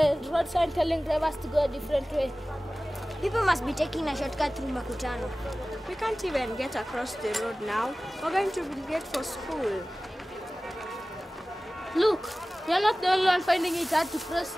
a road sign telling drivers to go a different way. People must be taking a shortcut through Makutano. We can't even get across the road now. We're going to be late for school. Look, you're not the only one finding it hard to cross.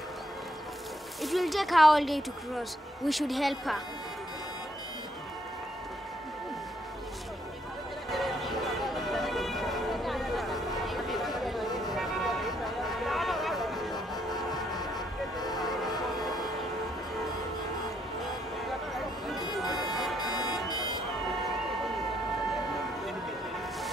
It will take her all day to cross. We should help her.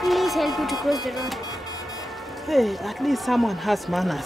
Please help you to cross the road? Hey, at least someone has manners.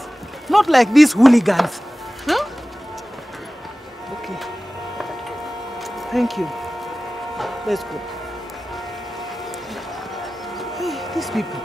Not like these hooligans. Huh? Okay. Thank you. Let's go. Hey, these people.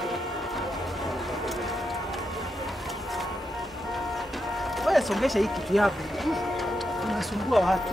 Wewe songesha hii kitu yako. Unasumbua watu.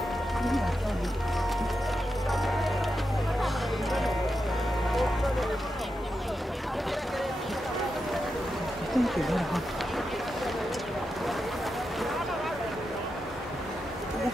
Thank you very much.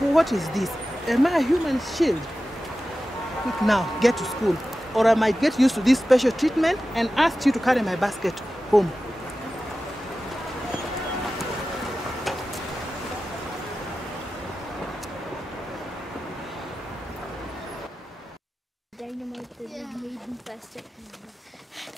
What is this? Am I a human shield? Quick now, get to school. Or I might get used to this special treatment and ask you to carry my basket home.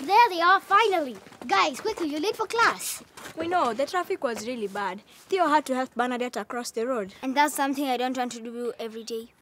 There they are, finally. Guys, quickly, you're late for class. We know the traffic was really bad. Theo had to help Bernadette across the road. And that's something I don't want to do every day.